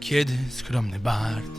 Kiedy skromny bard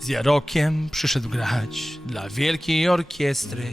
z Jarokiem przyszedł grać dla wielkiej orkiestry,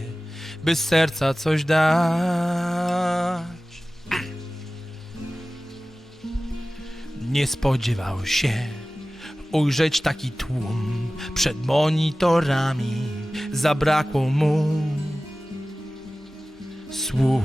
by z serca coś dać. Nie spodziewał się ujrzeć taki tłum przed monitorami. Zabrakło mu słów.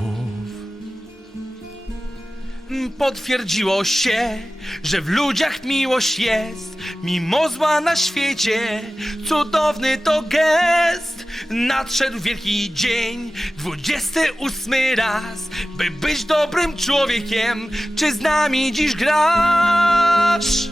Potwierdziło się, że w ludziach miłość jest, mimo zła na świecie. Cudowny to gest. Nadszedł wielki dzień, 28 raz, by być dobrym człowiekiem. Czy z nami dziś grasz?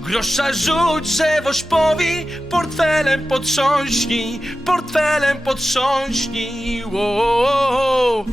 Grosza rzuć, drzewoś powi, portfelem potrząśnij, portfelem potrząśnij. Wow.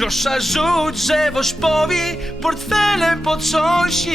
Grosza rzuć, drzewoś powi, portfelem potrząśnij.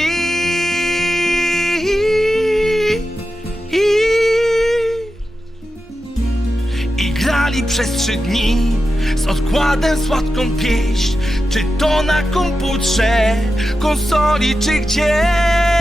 I grali przez trzy dni z odkładem słodką pieśń Czy to na komputerze, konsoli czy gdzieś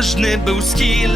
Nieważny był skill,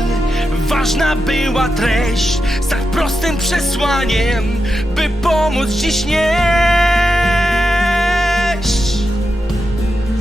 ważna była treść Z tak prostym przesłaniem, by pomóc dziś nieść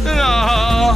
no,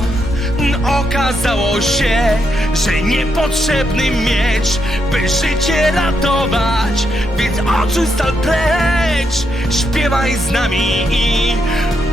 okazało się, że niepotrzebny miecz, by życie ratować, więc odrzuć stal precz. Śpiewaj z nami i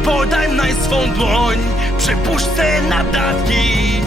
podaj nam swą dłoń, przypuść te nadatki,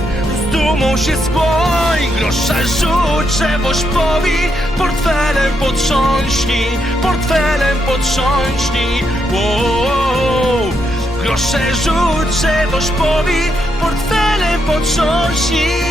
z dumą się skłoń. Grosza rzuć, drzewoś powi, portfelem potrząśnij, portfelem potrząśnij. Wow. Grosze rzuć, drzewoś powi, portfelem potrząśnij.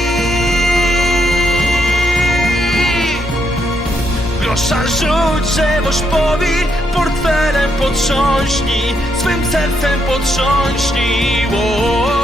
Grosza rzuć, drzewoś powi, portfelem potrząśnij, swym sercem potrząśnij. Wow.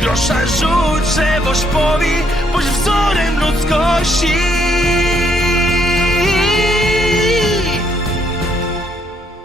Grosza rzuć, drzewoś powi, bądź wzorem ludzkości.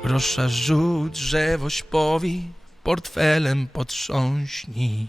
Grosza rzuć, drzewoś powi, portfelem potrząśnij.